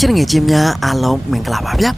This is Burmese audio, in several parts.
ချစ်ငယ်ချင်းများအားလုံးမင်္ဂလာပါဗျာ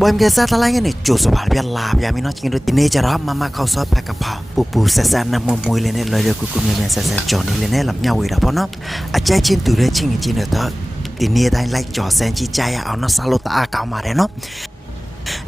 ဘွမ်ကစားတလိုင်းကနေကြိုဆိုပါဗျာလာဗျာမင်းတို့ချင်းတို့ဒီနေ့ကျတော့မမခောက်စောဖက်ကဖောက်ပူပူဆက်ဆက်နမမွေးလေးနဲ့လွယ်လွယ်ကူကူမြင်မြင်ဆက်ဆက်ကြော်နေလေးနဲ့လမျှဝေတာပေါ့နော်အကြိုက်ချင်းတူတဲ့ချင်းငယ်ချင်းတွေတော့ဒီနေ့တိုင်းလိုက်ကြော်စမ်းကြည့်ကြရအောင်နော်စားလို့တအားကောင်းပါတယ်နော်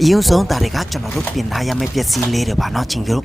အရင်ဆုံးတာတွေကကျွန်တော်တို့ပြင်ထားရမယ့်ပစ္စည်းလေးတွေပါနော်ချင်းတို့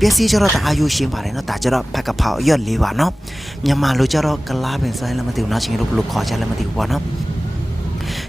ပစ္စည်းကျတော့တအားယူရှင်းပါတယ်နော်ဒါကျတော့ဖက်ကဖောက်အရွက်လေးပါနော်မြန်မာလိုကျတော့ကလားပင်ဆိုင်လည်းမသိဘူးနော်ချင်းတို့ဘယ်လိုခေါ်ကြလဲမသိဘူးပေါ့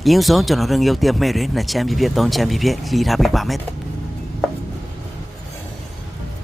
နော်ရင်းဆုံးကျွန်တော်တို့ရုပ်တက်မဲ့တွေနှစ်ချမ်းပြည့်ပြည့်သုံးချမ်းပြည့်ပြည့်လှီထားပေးပါမယ်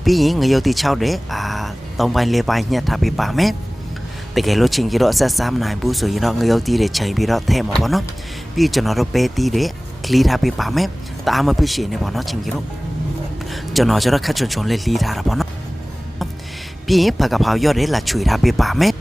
ပြီးရင်ငရုတ်တိ6တဲ့အာ3ပိုင်း4ပိုင်းညှက်ထားပေးပါမယ်တကယ်လို့ချင်းကြီးတော့အဆက်စားမနိုင်ဘူးဆိုရင်တော့ငရုတ်တိတွေချိန်ပြီးတော့ထည့်မှာပေါ့နော်ပြီးကျွန်တော်တို့ပဲတီးတွေလှီထားပေးပါမယ်တအားမဖြစ်ရှင်နေပေါ့နော်ချင်းကြီးတို့ကျွန်တော်ကျတော့ခက်ချွန်ချွန်လေးလှီထားတာပေါ့နော်ပြီးရင်ဖက်ကဖောက်ရော့တယ်လာချွေထားပေးပါမယ်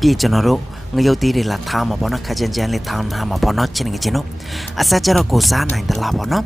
ပြည်ကျွန်တော်တို့ငရုတ်သေးတွေလာထားမှာပေါ့နော်ခက်ချင်ချင်လေးထောင်းထားမှာပေါ့နော်ချင်းငယ်ချင်းတို့အဆက်ကျတော့ကိုစားနိုင်သလားပေါ့နော်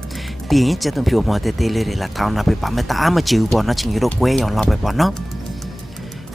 ပြီးရင်ကျက်သွန်ဖြူမော်တဲသေးလေးတွေလာထောင်းထားပေးပါမယ်တအားမကြည့်ဘူးပေါ့နော်ချင်းငယ်တို့ကွဲရောင်လောက်ပဲပေါ့နော်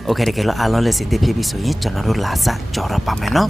โอเคတကယ်လို့အားလုံးလက်စင်တည်ဖြစ်ပြီဆိုရင်ကျွန်တော်တို့လာစကြော်ရပါမယ်နော်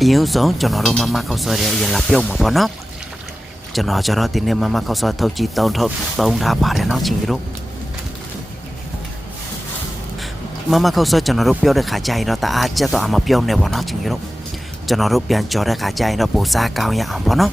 အရင်ဆုံးကျွန်တော်တို့မမခောက်စောတဲ့အရင်လာပြုတ်မှာပေါ့နော်ကျွန်တော်ကျတော့ဒီနေ့မမခောက်စောထုတ်ကြည့်တုံးထုတ်တုံးထားပါတယ်နော်ချင်းငယ်တို့ မမခောက်စောကျွန်တော်တို့ပြောတဲ့ခါကျရင်တော့တအားကြက်တော့အမပြောနဲ့ပေါ့နော်ချင်းကြီးတို့ကျွန်တော်တို့ပြန်ကြော်တဲ့ခါကျရင်တော့ပူစားကောင်းရအောင်ပေါ့နော်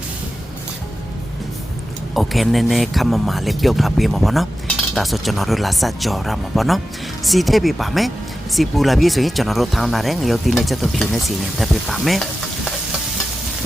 โอเคနည်းနည်းခမမလေးပြုတ်ထားပေးမှာပေါ့နော်ဒါဆိုကျွန်တော်တို့လာဆက်ကြော်ရမှာပေါ့နော်စီထည့်ပေးပါမယ်စီပူလာပြီဆိုရင်ကျွန်တော်တို့ထောင်းလာတဲ့ငရုတ်သီးနဲ့ချက်သွန်ဖြူနဲ့စီရင်ထည့်ပေးပါမယ်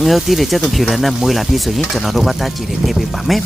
ငရုတ်သီးတွေချက်သွန်ဖြူနဲ့မွေးလာပြီဆိုရင်ကျွန်တော်တို့ဝတ်သားကြည်တွေထည့်ပေးပါမယ်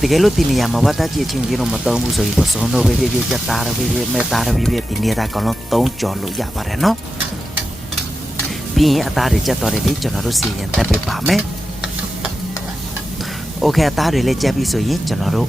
တကယ်လို့ဒီနေရာမှာဝတ်သားကြည်ချင်းကြီးတော့မသုံးဘူးဆိုရင်ပစုံတော့ပဲပြပြချက်သားတော့ပဲပြမဲ့သားတော့ပဲပြဒီနေရာကောင်လုံးသုံးကြော်လို့ရပါတယ်နော်ပြီးရင်အသားတွေချက်တော်တယ်ဒီကျွန်တော်တို့စီရင်ထည့်ပေးပါမယ်โอเคအသားတွေလည်းချက်ပြီဆိုရင်ကျွန်တော်တို့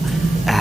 အာ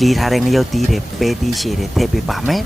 လီထားတဲ့ငရုတ်သီးတွေပဲသီးရှည်တွေထည့်ပေးပါမယ်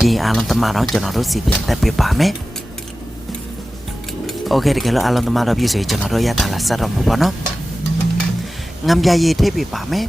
ဒီအားလုံးတမတော့ကျွန်တော်တို့စီပြန်ထည့်ပေးပါမယ် โอเคတကယ်လို့အားလုံးသမားတော့ပြည့်စုံရင်ကျွန်တော်တို့ရတာလာဆက်တော့မှာပေါ့နော်ငံပြရည်ထိပ်ပြပါမယ်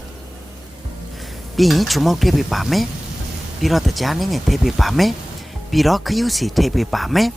ပြီးရင်ချုံမောက်ထိပ်ပြပါမယ်ပြီးတော့တကြားနေငယ်ထိပ်ပြပါမယ်ပြီးတော့ခရုစီထိပ်ပြပါမယ်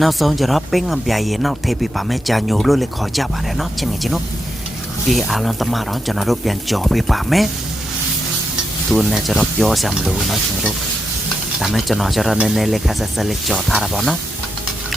နောက်ဆုံးကျတော့ပင်းငံပြရည်နောက်ထိပ်ပြပါမယ်ကြာညိုလို့လည်းခေါ်ကြပါတယ်နော်ချင်းငယ်ချင်းတို့ပြီးအားလုံးသမားတော့ကျွန်တော်တို့ပြန်ကြော်ပြပါမယ်သူနဲ့ကျတော့ပြောစရာမလိုဘူးနော်ကျွန်တော်တို့ ဒါမဲ့ကျွန်တော်ကျတော့နည်းနည်းလေးခက်ဆက်ဆက်လေးကြော်ထားတာပေါ့နော်။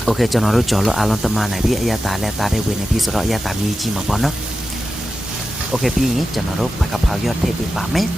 Okay ကျွန်တော်တို့ကြော်လို့အားလုံးတမနိုင်ပြီအရတာလည်းတားတဲ့ဝင်နေပြီဆိုတော့အရတာမြည်ကြည့်မှာပေါ့နော်။ Okay ပြီးရင်ကျွန်တော်တို့ဘက်ကဖောက်ရွက်ထည့်ပေးပါမယ်။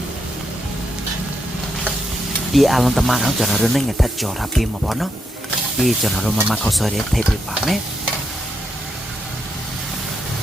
ဒီအားလုံးတမအောင်ကျွန်တော်တို့နိုင်ငံထက်ကြော်ထားပေးမှာပေါ့နော်။ပြီးကျွန်တော်တို့မမခောက်ဆွဲတဲ့ထည့်ပေးပါမယ်။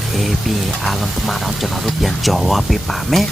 Okay ပြီးရင်အားလုံးတမအောင်ကျွန်တော်တို့ပြန်ကြော်ဝပေးပါမယ်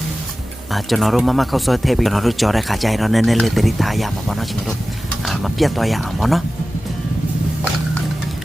။အာကျွန်တော်တို့မမခောက်ဆွဲထည့်ပြီးကျွန်တော်တို့ကြော်တဲ့ခါကျရင်တော့နည်းနည်းလေးသတိထားရမှာပေါ့နော်ကျွန်တော်တို့အာမပြတ်သွားရအောင်ပေါ့နော်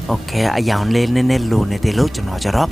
โอเคအယောင်လေးနည်းနည်းလိုနေတယ်လို့ကျွန်တော်ကျတော့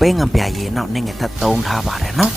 ပဲငံပြရေနောက်နဲ့ငယ်ထပ်သုံးထားပါတယ်နော်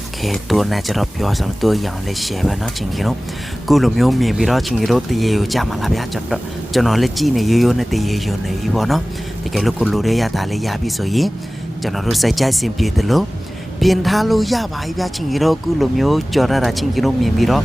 โอเคตัวနဲ့ကျတော့ပြောဆောင်ตัวအယောင်လေး share ပဲเนาะချင်းကြီးတို့ခုလိုမျိုးမြင်ပြီးတော့ချင်းကြီးတို့တရေကိုကြမှာလားဗျာကျွန်တော်ကျွန်တော်လည်းကြည့်နေရိုးရိုးနဲ့တရေရိုးနေပြီပေါ့နော်တကယ်လို့ကိုလိုတဲ့ရတာလေးရပြီဆိုရင်ကျွန်တော်တို့စိတ်ကြိုက်စင်ပြေတယ်လို့ ပြင်ထားလို့ရပါပြီဗျာချင်းကြီးတို့အခုလိုမျိုးကြော်ရတာချင်းကြီးတို့မြင်ပြီးတော့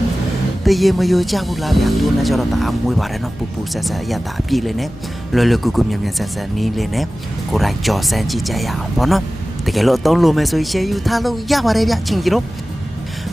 တရေမယိုကြဘူးလားဗျာသူနဲ့ကျတော့တအားမွေးပါတယ်နော်ပူပူဆက်ဆက်အရတာအပြည့်လေးနဲ့လွယ်လွယ်ကူကူမြန်မြန်ဆန်ဆန်နီးလေးနဲ့ကိုယ်တိုင်ကြော်စမ်းကြည့်ကြရအောင်ပေါ့နော်တကယ်လို့အသုံးလိုမယ်ဆိုရင် share ယူထားလို့ရပါတယ်ဗျာချင်းကြီးတို့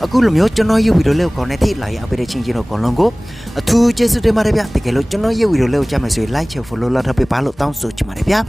အခုလိုမျိုးကျွန်တော်ရုပ်ဗီဒီယိုလေးကို connect ထိလာရအပေးတဲ့ချင်းချင်းတို့အကုန်လုံးကိုအထူးကျေးဇူးတင်ပါတယ်ဗျာတကယ်လို့ကျွန်တော်ရုပ်ဗီဒီယိုလေးကိုကြားမယ်ဆိုရင် like share follow လုပ်ထားပေးပါလို့တောင်းဆိုချင်ပါတယ်ဗျာ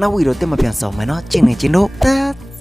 နောက်ဗီဒီယိုတင်မပြန်ဆောင်မယ်နော်ချင်းနေချင်းတို့တာ